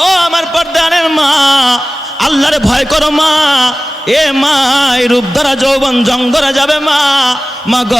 ও আমার পর্দানের মা, আল্লাহরে ভয় করো মা। এ মা রূপ ধরা যৌবন জং ধরা যাবে মা। মা গ,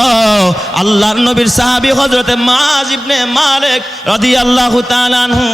আল্লাহর নবীর সাহাবী হজরতে মাজ ইবনে মালিক রাদিয়াল্লাহু তাআলা আনহু,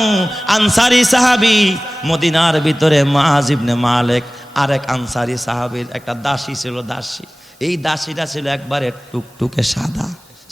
আনসারী সাহাবী, মদিনার ভিতরে মাজ ইবনে মালিক, আরেক আনসারী সাহাবীর একটা দাসী ছিল দাসী। এই দাসীটা ছিল একবারে টুকটুকে সাদা।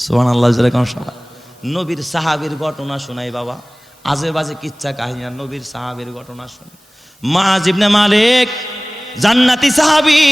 সুবহানাল্লাহ, যেরকম সাদা নবীর সাহাবীর ঘটনা শোনাই বাবা। আজে বাজে কিচ্ছা কাহিনী আর নবীর সাহাবীর ঘটনা শুনি। মা জিবনে মালিক, জান্নাতি সাহাবী,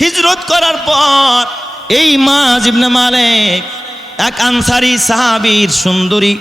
হিজরত করার পর এই মা জিবনে মালিক এক আনসারি সাহাবীর সুন্দরী,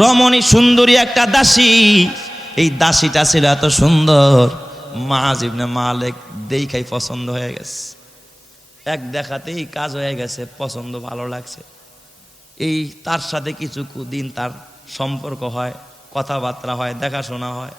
রমণী সুন্দরী একটা দাসী। এই দাসীটা ছিল এত সুন্দর মা জিবনে মালিক দেখাই পছন্দ হয়ে গেছে। এক দেখাতেই কাজ হয়ে গেছে, পছন্দ ভালো লাগছে। এই তার সাথে কিছু দিন তার সম্পর্ক হয়, কথাবার্তা হয়, দেখাশোনা হয়।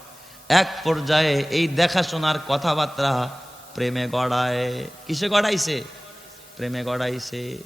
এক পর্যায়ে এই দেখাশোনার কথাবার্তা প্রেমে গড়ায়। কিসে গড়াইছে? প্রেমে গড়াইছে।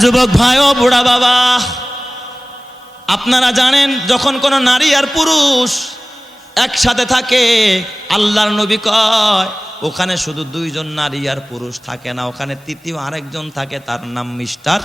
যুবক ভাই, ও বুড়া বাবা, আপনারা জানেন, যখন কোনো নারী আর পুরুষ একসাথে থাকে, আল্লাহর নবী কয়, ওখানে শুধু দুইজন নারী আর পুরুষ থাকে না, ওখানে তৃতীয় আরেকজন থাকে, তার নাম মিস্টার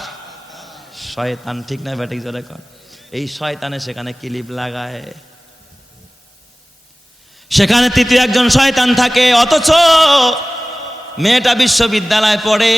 শয়তান ঠিক না ব্যাটিক জোরে কর। এই শয়তানে সেখানে কিলিপ লাগায়। সেখানে তৃতীয় একজন শয়তান থাকে, অথচ মেয়েটা বিশ্ববিদ্যালয়ে পড়ে,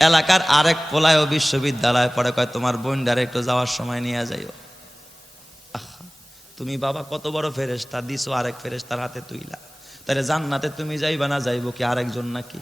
এলাকার আরেক পোলায়ও বিশ্ববিদ্যালয়ে পড়ে, কয়, তোমার বোনডারে একটু যাওয়ার সময় নিয়ে যাইও। তুমি বাবা কত বড় ফেরেস্তা দিছো আরেক ফেরেস্তার হাতে তুইলা। তাহলে জান্নাতে তুমি যাইবা না, যাইবো কি আরেকজন নাকি?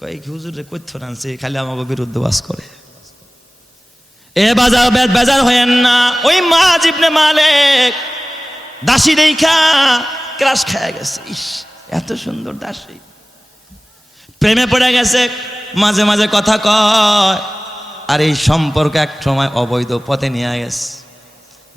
কয় হুজুর কৈথ আনছে খালি আমাকে বিরুদ্ধ বাস করে। এ বাজার বেজার হয়েন না। ওই মা জিবনে মালিক দাসী দেখা ক্রাশ খায়া গেছে। ইস, এত সুন্দর দাসী। প্রেমে পড়ে গেছে, মাঝে মাঝে কথা কয়। আর এই সম্পর্ক এক সময় অবৈধ পথে নিয়ে গেছে।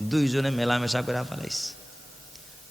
দুইজনে মেলামেশা করে ফেলাইছে।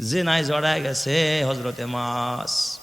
যে নাই জড়ায় গেছে হজরতে মাস।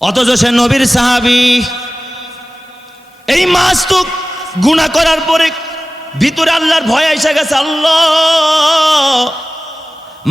অথচ সে নবীর সাহাবি, এই মাস তো গুণা করার পরে ভিতরে আল্লাহর ভয় এসে গেছে, আল্লাহ,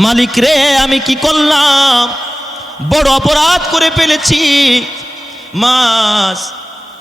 মালিক রে, আমি কি করলাম? বড় অপরাধ করে ফেলেছি। মাস,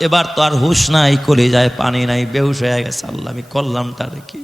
এবার তো আর হুশ নাই, কলে যায়, পানি নাই, বেহুশ হয়ে গেছে, আল্লাহ, আমি করলাম করলামটা কি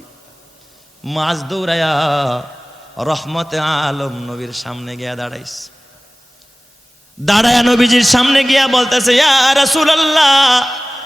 মাছ দৌড়ায়া রহমতে আলম নবীর সামনে গিয়া দাঁড়াইস দাঁড়ায়া নবীজির সামনে গিয়া বলতেছে, ইয়া রাসূলুল্লাহ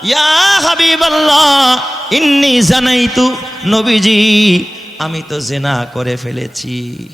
ইয়া হাবিবাল্লাহ, ইন্নি নবীজি, আমি তো জেনা করে ফেলেছি।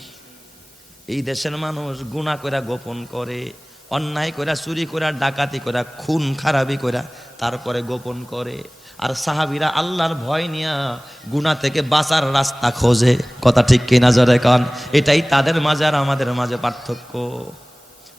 এই দেশের মানুষ গুণা করে গোপন করে, অন্যায় করে চুরি করে ডাকাতি করে খুন খারাপি করে তারপরে গোপন করে। আর সাহাবিরা আল্লাহর ভয় নিয়া গুণা থেকে বাঁচার রাস্তা খোঁজে। কথা ঠিক কিনা জরে কান? এটাই তাদের মাঝে আর আমাদের মাঝে পার্থক্য।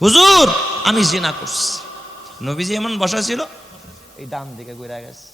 হুজুর, আমি জিনা করছি। নবীজি এমন বসা ছিল এই ডান দিকে ঘুরে গেছে।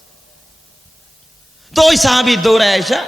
তো ওই সাহাবি দৌড়ায় আইসা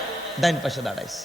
ডাইন পাশে দাঁড়াইছে।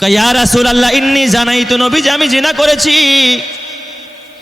কয়া রাসূলুল্লাহ, ইন্নি জানাই তো নবীজি, আমি জিনা করেছি।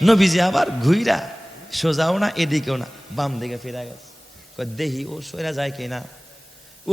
নবীজি আবার ঘুইরা সোজাও না, এদিকেও না, বাম দিকে ফিরে গেছে। দেহি ও যায়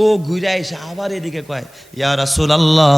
ও ঘুরে এসে আবার এদিকে কয়, ইয়া রাসূলুল্লাহ,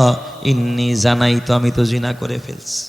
ইন্নি জানাই তো আমি তো জিনা করে ফেলছি।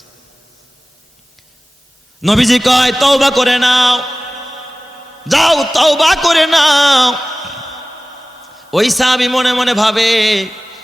নবীজি কয়, তওবা করে নাও। যাও তাও বা করে নাও। ওই সাহাবি মনে মনে ভাবে,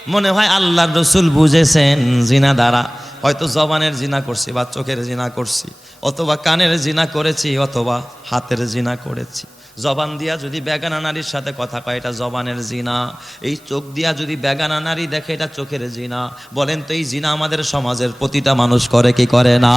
মনে হয় আল্লাহর রসুল বুঝেছেন জিনা দ্বারা। হয়তো জবানের জিনা করছি বা চোখের জিনা করছি, অথবা কানের জিনা করেছি, অথবা হাতের জিনা করেছি। জবান দিয়া যদি বেগানা নারীর সাথে কথা কয়, এটা জবানের জিনা। এই চোখ দিয়া যদি বেগানা নারী দেখে, এটা চোখের জিনা। বলেন তো, এই জিনা আমাদের সমাজের প্রতিটা মানুষ করে, কি করে না?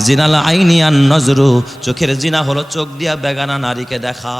জিনাল আইনিয়ান নজরু। চোখের জিনা হলো চোখ দিয়া বেগানা নারীকে দেখা।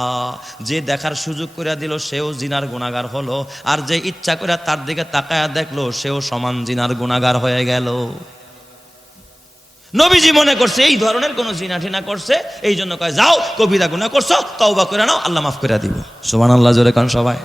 যে দেখার সুযোগ করে দিল, সেও জিনার গুণাগার হলো। আর যে ইচ্ছা করে তার দিকে তাকায়া দেখল, সেও সমান জিনার গুণাগার হয়ে গেল। নবীজি মনে করছে, এই ধরনের কোন জিনা টিনা করছে, এই জন্য কয়, যাও কবিরা গুণা করছ, তওবা করে নাও, আল্লাহ মাফ করে দিব। সুবহান আল্লাহ জোরে কান সবাই।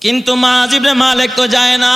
কিন্তু মা জিবনে মালিক তো যায় না।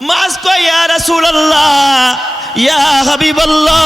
মাস কয়, ইয়া রাসূলুল্লাহ, ইয়া হাবিবাল্লাহ,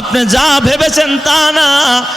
আপনি যা ভেবেছেন তা না।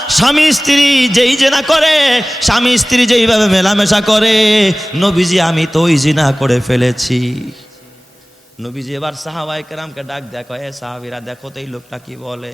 স্বামী, স্ত্রী যেই জেনা করে, স্বামী, স্ত্রী যেইভাবে মেলামেশা করে, নবীজি, আমি তো ওই জিনা করে ফেলেছি। নবীজি এবার সাহাবাই কেরামকে ডাক দেখো এ সাহাবিরা, দেখো তো এই লোকটা কি বলে?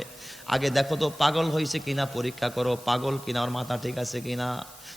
আগে দেখো তো পাগল হয়েছে কিনা, পরীক্ষা করো, পাগল কিনা, ওর মাথা ঠিক আছে কিনা?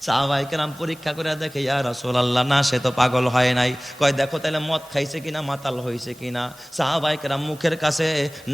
সাহাবাই কেরাম পরীক্ষা করে দেখে, ইয়া রসুল আল্লাহ না, সে তো পাগল হয় নাই। কয়, দেখো তাহলে মদ খাইছে কিনা, মাতাল হয়েছে কিনা? সাহাবাই কেরাম মুখের কাছে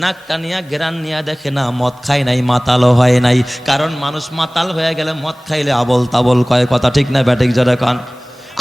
নাক নিয়া গেরান নিয়া দেখে, না, মদ খায় নাই, মাতালও হয় নাই। কারণ মানুষ মাতাল হয়ে গেলে মদ খাইলে আবল তাবল কয়, কথা ঠিক না, ব্যাটিক জোরে কান।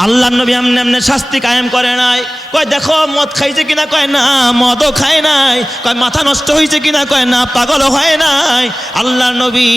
আল্লাহ নবী এমনি এমনি শাস্তি কায়েম করে নাই। কয়, দেখো, মদ খাইছে কিনা? কয়, না, মদও খায় নাই। কয়, মাথা নষ্ট হয়েছে কিনা? কয়, না, পাগলও হয় নাই। আল্লাহ নবী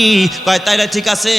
কয়, তাইলে ঠিক আছে,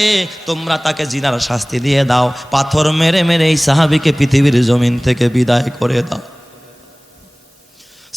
তোমরা তাকে জিনার শাস্তি দিয়ে দাও। পাথর মেরে মেরে এই সাহাবিকে পৃথিবীর জমিন থেকে বিদায় করে দাও।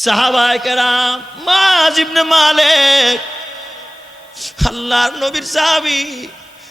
সাহাবাই কেরাম, মাজ ইবনে মালিক, আল্লাহর নবীর সাহাবী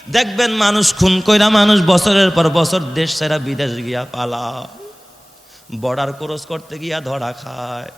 দেখবেন মানুষ খুন কইরা মানুষ বছরের পর বছর দেশ সেরা বিদেশ গিয়া পালা। বর্ডার ক্রস করতে গিয়া ধরা খায়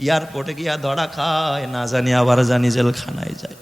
এয়ারপোর্টে গিয়া ধরা খায়, না জানি আবার জানি জেলখানায় যায়।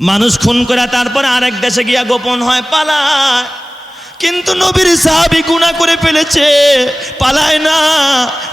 মানুষ খুন করে তারপরে আরেক দেশে গিয়া গোপন হয়, পালায়। কিন্তু নবীর সাহাবি গুণা করে ফেলেছে। পালায় না।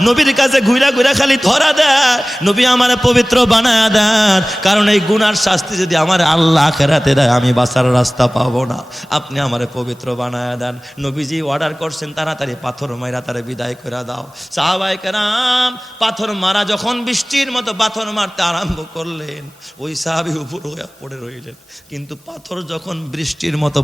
নবীর কাছে ঘুরা ঘুরা খালি ধরা দেয়। নবী আমার পবিত্র বানায় দেন। কারণ এই গুনার শাস্তি যদি আমার আল্লাহ খেরাতে দেয়, আমি বাঁচার রাস্তা পাবো না। আপনি আমার পবিত্র বানায় দেন। নবীজি অর্ডার করছেন, তাড়াতাড়ি পাথর মাইরা তারা বিদায় করে দাও। সাহাবাই কেরাম, পাথর মারা যখন বৃষ্টির মতো পাথর মারতে আরম্ভ করলেন, ওই সাহাবি উপর হয়ে পড়ে রইলেন। কিন্তু পাথর যখন বৃষ্টির মতো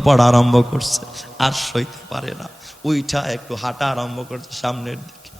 পড়া আরম্ভ করছে, আর সইতে পারে না। উইঠা একটু হাঁটা আরম্ভ করছে সামনের দিকে।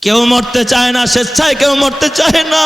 কেউ মরতে চায় না, স্বেচ্ছায় কেউ মরতে চায় না।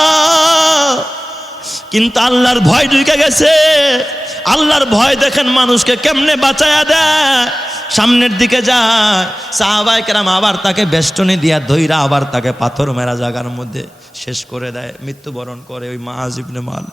কিন্তু আল্লাহর ভয় ঢুকে গেছে। আল্লাহর ভয় দেখেন মানুষকে কেমনে বাঁচায়া দেয়। সামনের দিকে যায়। সাহাবাই কেরাম আবার তাকে বেষ্টনী দিয়া ধইরা আবার তাকে পাথর মেরা জায়গার মধ্যে শেষ করে দেয়। মৃত্যুবরণ করে ওই মা মাহাজিবনে মাল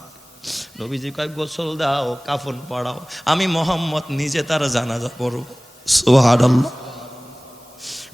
নবীজি কয় গোসল দাও কাফন পড়াও আমি মোহাম্মদ নিজে তার জানাজা পড়ব। সুবহানাল্লাহ।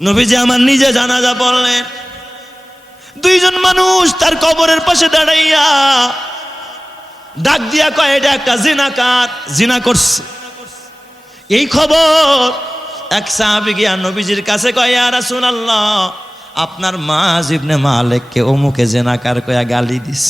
নবীজি আমার নিজে জানাজা পড়লেন। দুইজন মানুষ তার কবরের পাশে দাঁড়াইয়া ডাক দিয়া কয় এটা একটা জিনাকার জিনা করছে। এই খবর এক সাহাবি গিয়া নবীজির কাছে কয় আর ইয়া রাসূলুল্লাহ আপনার মা জিবনে মালিককে অমুকে জেনাকার কয়া গালি দিস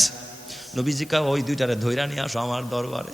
নবীজি কয় ওই দুইটারে ধৈরা নিয়ে আসো আমার দরবারে।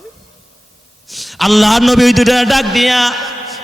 আল্লাহ নবী ওই দুইটারে ডাক দিয়া,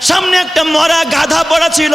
সামনে একটা মরা গাধা পড়া ছিল।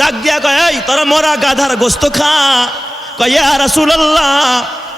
ডাক দিয়া কয়, এই, তোরা মরা গাধার গোস্ত খা। কয় রাসূলুল্লাহ,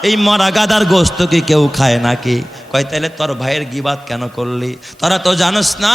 এই মরা গাধার গোস্ত কি কেউ খায় নাকি? কয়, তাইলে তোর ভাইয়ের গিবাত কেন করলি? তোরা তো জানোস না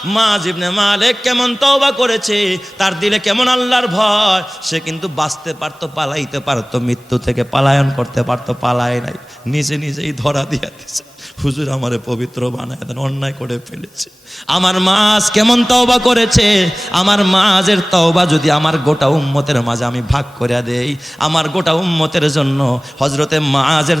মা জিবনে মালিক কেমন তওবা করেছে, তার দিলে কেমন আল্লাহর ভয়। সে কিন্তু বাঁচতে পারতো, পালাইতে পারতো, মৃত্যু থেকে পালায়ন করতে পারতো, পালায় নাই। নিজে নিজেই ধরা দিয়া দিছে। হুজুর আমারে পবিত্র বানায় দেন, অন্যায় করে ফেলেছে। আমার মাছ কেমন তওবা করেছে? আমার মাঝের তওবা যদি আমার গোটা উম্মতের মাঝে আমি ভাগ করে দেই, আমার গোটা উম্মতের জন্য হজরতে মাঝের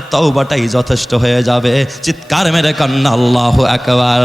তওবাটাই যথেষ্ট হয়ে যাবে। চিৎকার মেরে কান্না, আল্লাহ একবার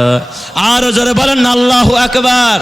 আরও জোরে বলেন, আল্লাহ একবার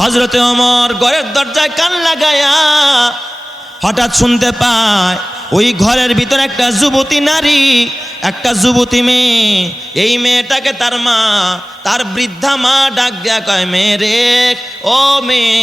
হজরতে অমর ঘরের দরজায় কান লাগায়া হঠাৎ শুনতে পায়, ওই ঘরের ভিতরে একটা যুবতী নারী, একটা যুবতী মেয়ে। এই মেয়েটাকে তার মা, তার বৃদ্ধা মা ডাক দেয়া কয়, মেয়ে রে, ও মেয়ে,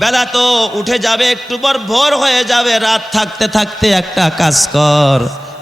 বেলা তো উঠে যাবে, একটু পর ভোর হয়ে যাবে, রাত থাকতে থাকতে একটা কাজ কর।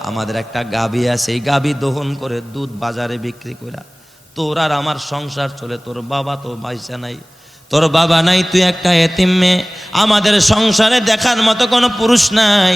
আমাদের একটা গাবি আছে, এই গাবি দহন করে দুধ বাজারে বিক্রি করা তোর আর আমার সংসার চলে, তোর বাবা তো বাইসা নাই, তোর বাবা নাই, তুই একটা এতিম মেয়ে, আমাদের সংসারে দেখার মতো কোনো পুরুষ নাই,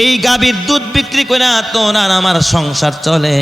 এই গাভীর দুধ বিক্রি করে তোর আর আমার সংসার চলে,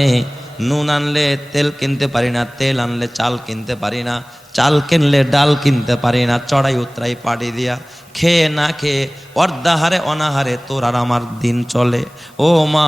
নুন আনলে তেল কিনতে পারি না, তেল আনলে চাল কিনতে পারি না চাল কিনলে ডাল কিনতে পারি না, চড়াই উতরাই পাড়ি দিয়া। খেয়ে না খেয়ে অর্ধাহারে অনাহারে তোর আর আমার দিন চলে। ও মা,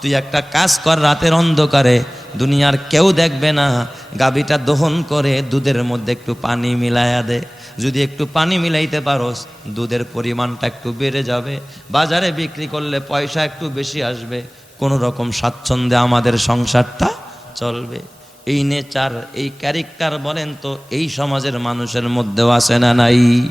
তুই একটা কাজ কর রাতের অন্ধকারে, দুনিয়ার কেউ দেখবে না। গাবিটা দহন করে দুধের মধ্যে একটু পানি মিলায়া দে। যদি একটু পানি মিলাইতে পারোস, দুধের পরিমাণটা একটু বেড়ে যাবে। বাজারে বিক্রি করলে পয়সা একটু বেশি আসবে। কোনো রকম স্বাচ্ছন্দ্যে আমাদের সংসারটা চলবে। এই নেচার, এই ক্যারেক্টার বলেন তো, এই সমাজের মানুষের মধ্যেও আছে না নাই?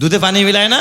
দুধে পানি মিলায় না?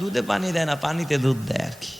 দুধে পানি দেয় না, পানিতে দুধ দেয় আর কি।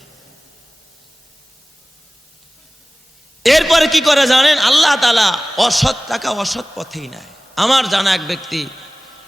এরপরে কি করে জানেন? আল্লাহ তালা অসৎ টাকা অসৎ পথেই নেয়। আমার জানা এক ব্যক্তি,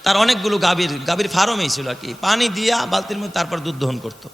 তার অনেকগুলো গাভীর গাভীর ফার্মই ছিল আর কি। পানি দিয়া বালতির মধ্যে তারপর দুধ দহন করতো।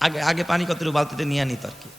আগে আগে পানি কতটুকু বালতিতে নিয়ে নিত আর কি।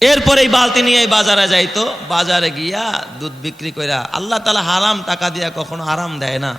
এরপরে এই বালতি নিয়ে বাজারে যাইতো। বাজারে গিয়া দুধ বিক্রি কইরা, আল্লাহ তালা হারাম টাকা দিয়া কখনো আরাম দেয় না।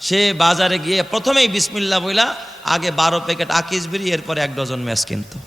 সে বাজারে গিয়ে প্রথমেই বিসমিল্লা বইলা, আগে বারো প্যাকেট আকিস বিড়ি, এরপরে এক ডজন ম্যাচ কিনতো।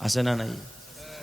আছে না নাই?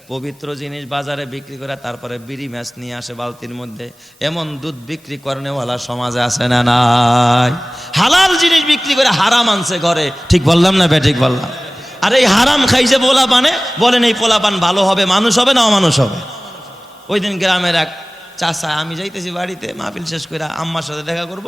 পবিত্র জিনিস বাজারে বিক্রি করে তারপরে বিড়ি ম্যাচ নিয়ে আসে বালতির মধ্যে। এমন দুধ বিক্রি করেনেওয়ালা সমাজে আছে না নাই? হালাল জিনিস বিক্রি করে হারাম আনছে ঘরে। ঠিক বললাম না বে, ঠিক বললাম। আর এই হারাম খাইছে পোলা পানে বলেন এই পোলা পান ভালো হবে, মানুষ হবে না অমানুষ হবে? ওই দিন গ্রামের এক চাচা, আমি যাইতেছি বাড়িতে, মাহফিল শেষ করে আম্মার সাথে দেখা করব।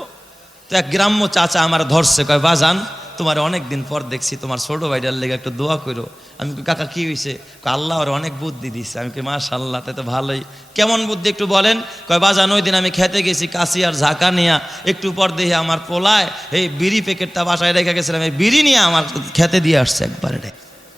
তো এক গ্রাম্য চাচা আমার ধরছে, কয়, বাজান তোমার অনেক দিন পর দেখছি, তোমার ছোট ভাইটার লেগে একটু দোয়া করো। আমি কাকা, কি হয়েছে আল্লাহ ওর অনেক বুদ্ধি দিচ্ছে আমি কি মাশাল্লাহ তে তো ভালোই। কেমন বুদ্ধি একটু বলেন? কয় বাজান, ওই দিন আমি খেতে গেছি, কাশি আর ঝাঁকা নিয়া একটু পর দেখি আমার পোলায় এই বিড়ি প্যাকেটটা বাসায় রেখে গেছিলাম, এই বিড়ি নিয়ে আমার খেতে দিয়ে আসছে একবারে।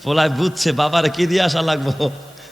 পোলায় বুঝছে, বাবারে, কি দিয়ে আসা লাগবো?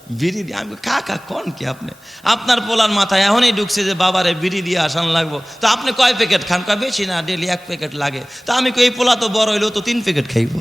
বিড়ি দিয়ে আমি কাকা কোন কি আপনি? আপনার পোলার মাথায় এখনই ঢুকছে যে বাবারে বিড়ি দিয়ে আসান লাগবো। তো আপনি কয় প্যাকেট খান? কয়, বেশি না, ডেলি এক প্যাকেট লাগে। তো আমি এই পোলা তো বড় হইলেও তো তিন প্যাকেট খাইব।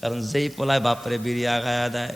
কারণ যেই পোলায় বাপরে বিড়ি আগায়া দেয়।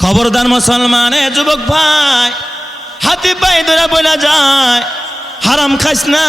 খবরদার মুসলমানে যুবক ভাই হাতি পায়ে ধরে বলা যায়। হারাম খাইস না,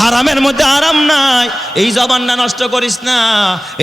হারামের মধ্যে আরাম নাই। এই জবানটা নষ্ট করিস না।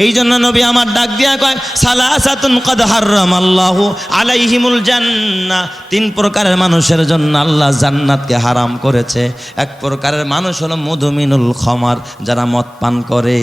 এই জন্য নবী আমার ডাক দিয়া কয়, সালাসাতুন কদ হারাম আল্লাহ আলাইহিমুল জান্না তিন প্রকারের মানুষের জন্য আল্লাহ জান্নাতকে হারাম করেছে। এক প্রকারের মানুষ হলো মধুমিনুল খমার, যারা মদ পান করে।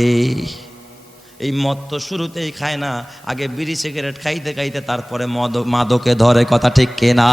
এই মদ তো শুরুতেই খায় না, আগে বিড়ি, সিগারেট খাইতে খাইতে তারপরে মদ, মাদকে ধরে, কথা ঠিক কেনা?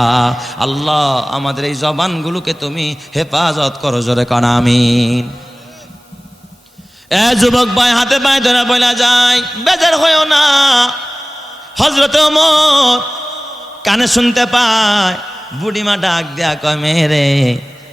আল্লাহ, আমাদের এই জবানগুলোকে তুমি হেফাজত করো জোরে কানা, আমিন। এ যুবক ভাই, হাতে পায়ে ধরে বলা যায় বেজার হয়েও না। হজরত কানে শুনতে পায়, বুড়িমা ডাক দেয়া কয় মেরে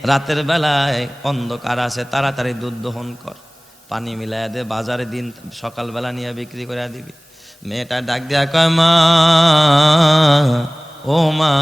রাতের বেলায় অন্ধকার আছে, তাড়াতাড়ি দুধ দহন কর। পানি মিলাই দে, বাজারে দিন সকালবেলা নিয়ে বিক্রি করে দিবি। মেয়েটা ডাক দেয়া কয়, মা, ও মা,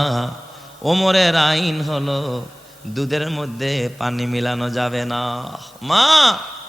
ওমরের আইন হলো দুধের মধ্যে পানি মিলানো যাবে না। মা,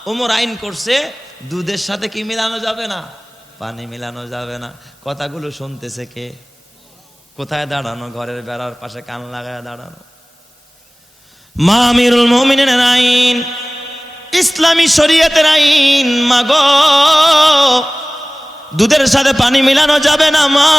ওমর আইন করছে, দুধের সাথে কি মিলানো যাবে না? পানি মিলানো যাবে না। কথাগুলো শুনতেছে কে? কোথায় দাঁড়ানো? ঘরের বেড়ার পাশে কান লাগায় দাঁড়ানো। মা, আমিরুল মুমিনের আইন ইসলামী শরীয়তের আইন, মাগ। দুধের সাথে পানি মিলানো যাবে না, মা।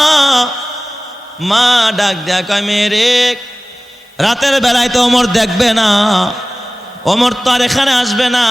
মা ডাক দেয়া কয় মেরে রাতের বেলায় তো ওমর দেখবে না। ওমর তো আর এখানে আসবে না।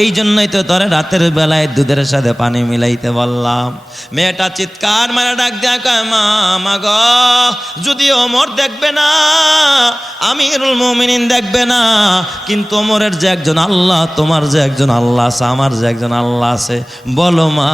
এই জন্যই তো তোরে রাতের বেলায় দুধের সাথে পানি মিলাইতে বললাম। মেয়েটা চিৎকার মারা ডাক দেয়া কয়, মা মা গ যদি ওমর দেখবে না, আমিরুল মুমিনিন দেখবে না, কিন্তু ওমরের যে একজন আল্লাহ, তোমার যে একজন আল্লাহ আছে, আমার যে একজন আল্লাহ আছে, বলো মা,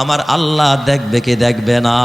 আমার আল্লাহ দেখবে কি দেখবে না?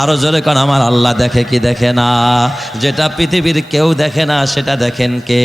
আরও জোরে কোন, আমার আল্লাহ দেখে কি দেখে না? যেটা পৃথিবীর কেউ দেখে না, সেটা দেখেন কে?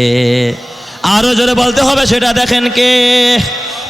আরও জোরে বলতে হবে, সেটা দেখেন কে।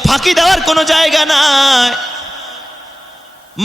ফাঁকি দেওয়ার কোনো জায়গা নাই।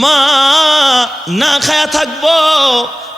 মা, না খায়া থাকব,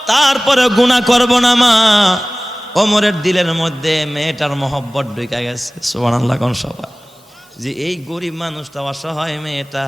তারপরে গুণা করব না মা। ওমরের দিলের মধ্যে মেয়েটার মহব্বত ঢুকে গেছে সোমান আল্লাহ সবাই যে এই গরিব মানুষটা অসহায় মেয়েটা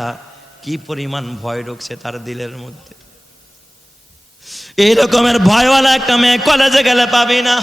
কি পরিমাণ ভয় ঢুকছে তার দিলের মধ্যে। এই রকমের ভয়ওয়ালা একটা মেয়ে কলেজে গেলে পাবি না,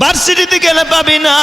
ভার্সিটিতে গেলে পাবি না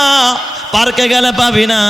পার্কে গেলে পাবি না।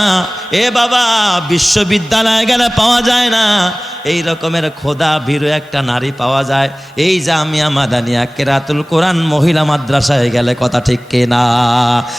এ বাবা, বিশ্ববিদ্যালয়ে গেলে পাওয়া যায় না। এই রকমের খোদা ভীরু একটা নারী পাওয়া যায়। এই জামিয়া মাদানিয়া কেরাতুল কোরআন মহিলা মাদ্রাসায় গেলে কথা ঠিক কিনা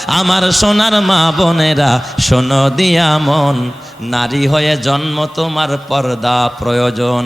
আমার সোনার মা বোনেরা, শোনো দিয়া মন। নারী হয়ে জন্ম তোমার পর্দা প্রয়োজন।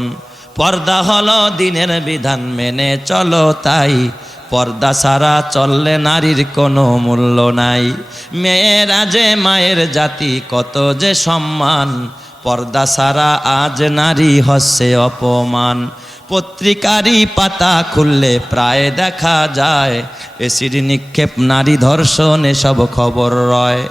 পর্দা হলো দিনের বিধান, মেনে চলো তাই। পর্দা ছাড়া চললে নারীর কোনো মূল্য নাই। মেয়েরা যে মায়ের জাতি, কত যে সম্মান। পর্দা ছাড়া আজ নারী হচ্ছে অপমান। পত্রিকারই পাতা খুললে প্রায় দেখা যায়। এসিড নিক্ষেপ নারী ধর্ষণ, এসব খবর রয়।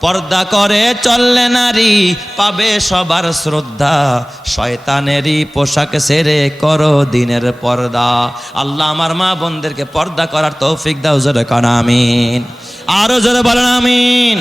পর্দা করে চললে নারী পাবে সবার শ্রদ্ধা। শয়তানেরই পোশাক সেরে করো দিনের পর্দা। আল্লাহ আমার মা বোনদেরকে পর্দা করার তৌফিক দাও, জোরে কর আমিন। আরও জোরে বলেন, আমিন।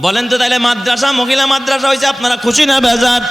বলেন তো তাহলে মাদ্রাসা, মহিলা মাদ্রাসা হয়েছে আপনারা খুশি না বেজার?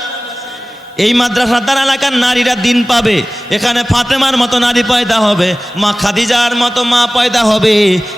এই মাদ্রাসার দ্বারা এলাকার নারীরা দিন পাবে। এখানে ফাতেমার মতো নারী পয়দা হবে, মা খাদিজার মতো মা পয়দা হবে,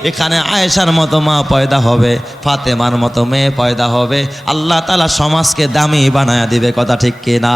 এখানে আয়েশার মতো মা পয়দা হবে, ফাতেমার মতো মেয়ে পয়দা হবে। আল্লাহ তালা সমাজকে দামি বানায় দিবে, কথা ঠিক কিনা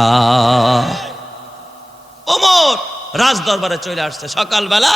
ওমর রাজ দরবারে চলে আসছে, সকালবেলা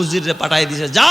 উজিরে পাঠাই দিছে, যা,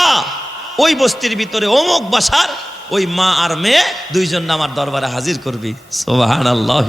ওই বস্তির ভিতরে অমুক বাসার ওই মা আর মেয়ে দুইজন আমার দরবারে হাজির করবি। সোহান আল্লাহ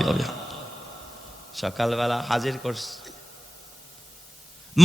সকালবেলা হাজির করছে।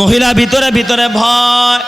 মহিলা ভিতরে ভিতরে ভয়,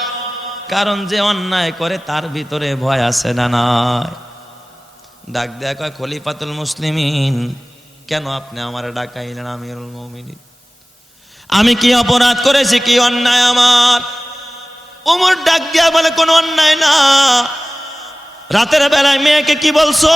কারণ যে অন্যায় করে তার ভিতরে ভয় আছে না নাই। ডাক দেয়া কয়, খলিফাতুল মুসলিমিন, কেন আপনি আমার ডাকাইলেন, আমিরুল মমিনিন? আমি কি অপরাধ করেছি, কি অন্যায় আমার? ওমর ডাক দিয়া বলে, কোনো অন্যায় না। রাতের বেলায় মেয়েকে কি বলছো?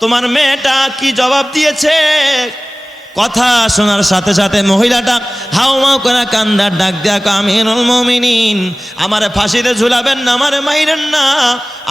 তোমার মেয়েটা কি জবাব দিয়েছে? কথা শোনার সাথে সাথে মহিলাটা হাও মাও করে কান্দার ডাক দেয়া আমিরুল মমিনিন, আমারে ফাঁসিতে ঝুলাবেন না, আমারে মাইরেন না,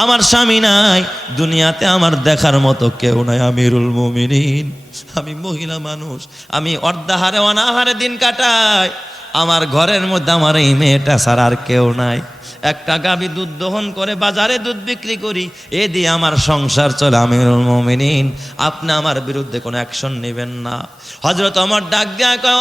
আমার স্বামী নাই, দুনিয়াতে আমার দেখার মতো কেউ নাই, আমিরুল মমিনিন। আমি মহিলা মানুষ, আমি অর্ধাহারে অনাহারে দিন কাটাই, আমার ঘরের মধ্যে আমার এই মেয়েটা ছাড়া আর কেউ নাই। একটা গাভী দুধ দহন করে বাজারে দুধ বিক্রি করি এ দিয়ে আমার সংসার চলে আমিরুল মমিনিন। আপনি আমার বিরুদ্ধে কোনো অ্যাকশন নেবেন না। হজরত আমার ডাক দেয়া কয়,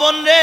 বোন রে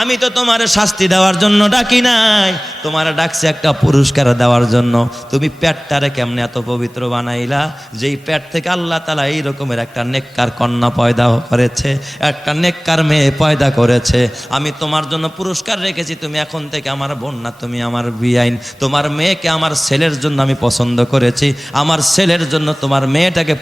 আমি তো তোমার শাস্তি দেওয়ার জন্য ডাকি নাই। তোমার ডাকছে একটা পুরস্কার দেওয়ার জন্য। তুমি পেটটারে কেমনে এত পবিত্র বানাইলা? যেই প্যাট থেকে আল্লাহ তালা এই রকমের একটা নেককার কন্যা পয়দা করেছে, একটা নেককার মেয়ে পয়দা করেছে। আমি তোমার জন্য পুরস্কার রেখেছি, তুমি এখন থেকে আমার বোন না, তুমি আমার বিআইন। তোমার মেয়েকে আমার ছেলের জন্য আমি পছন্দ করেছি। আমার ছেলের জন্য তোমার মেয়েটাকে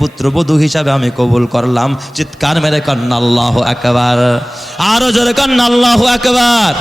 পুত্রবধূ হিসাবে আমি কবুল করলাম। চিৎকার মেরে কন্যা আল্লাহ একবার আরও জোরে কন্যা আল্লাহ একবার